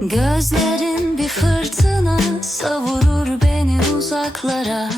Gözlerin bir fırtına savurur beni uzaklara.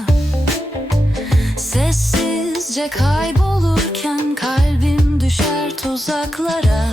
Sessizce kaybolurken kalbim düşer tuzaklara.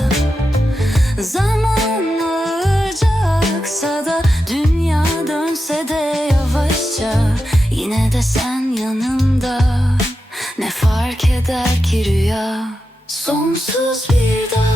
Zaman ağırca da dünya dönse de yavaşça. Yine de sen yanımda. Ne fark eder ki rüya? Sonsuz bir dalga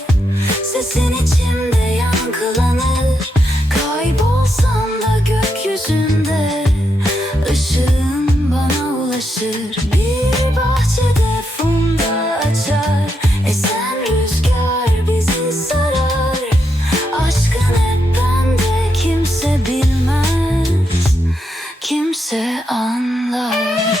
Kimse anlar?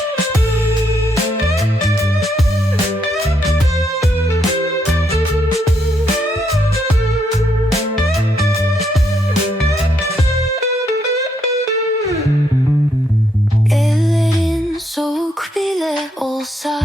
Soğuk bile olsa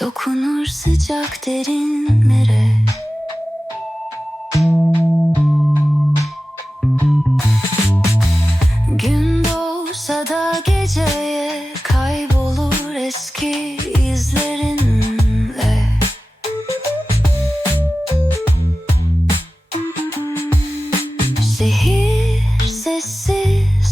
Dokunur sıcak derinlere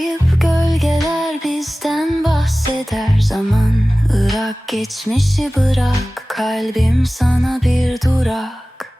kayıp gölgeler bizden bahseder. Zaman Irak geçmişi bırak. Kalbim sana bir durak.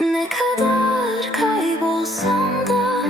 Ne kadar kaybolsam da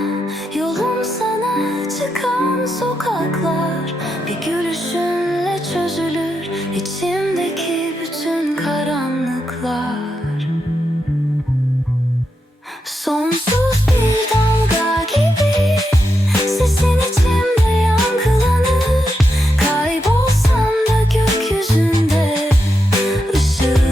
yolum sana çıkan sokaklar. Bir gülüşünle çözülür içimdeki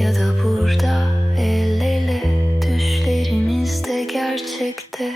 Ya da burada el ele düşlerimiz de gerçekte.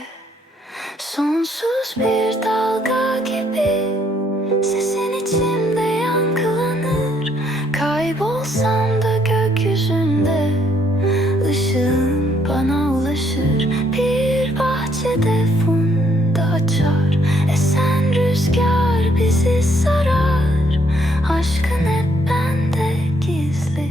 Sonsuz bir dalga